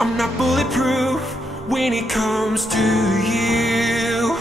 I'm not bulletproof when it comes to you.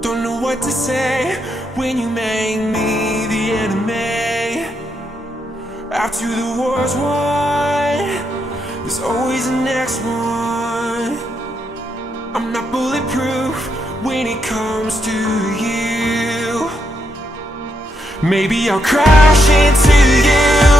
Don't know what to say when you make me the enemy. After the war's won, there's always the next one. I'm not bulletproof when it comes to you. Maybe I'll crash into you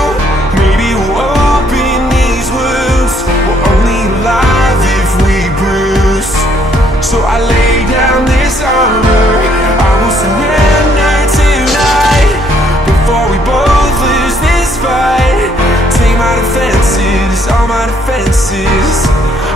Defenses.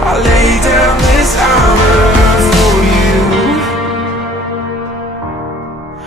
I lay down this armor for you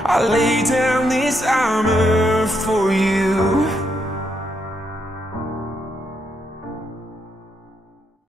I lay down this armor for you